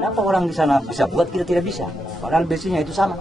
Kenapa orang di sana bisa buat kita tidak bisa? Padahal basicnya itu sama.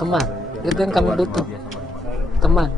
Teman, itu yang kami butuh. Teman.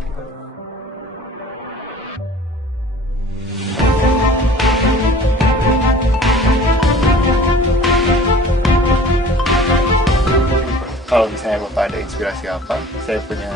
kalau misalnya Bapak ada inspirasi apa, saya punya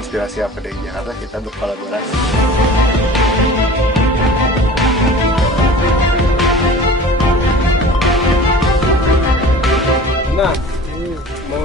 inspirasi apa dari Jakarta, kita berkolaborasi.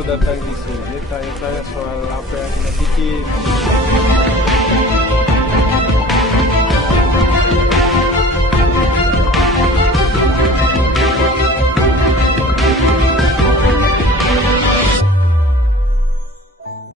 Datang di sini tanya-tanya soal apa yang kita bikin.